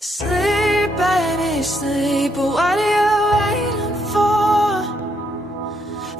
Sleep, baby, sleep. But what are you waiting for?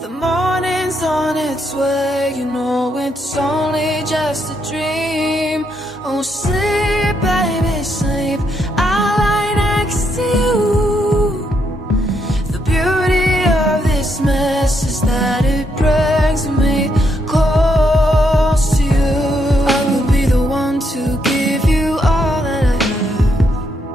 The morning's on its way. You know it's only just a dream. Oh, sleep,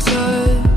touch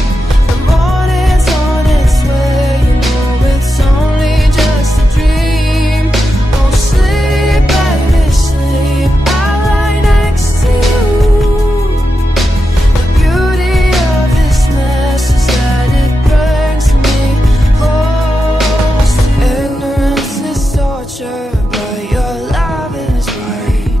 but your love is right,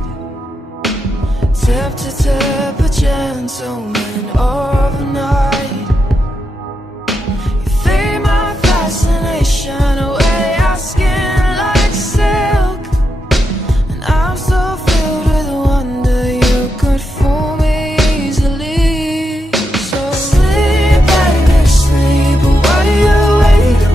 Tip to tip, a gentleman of overnight.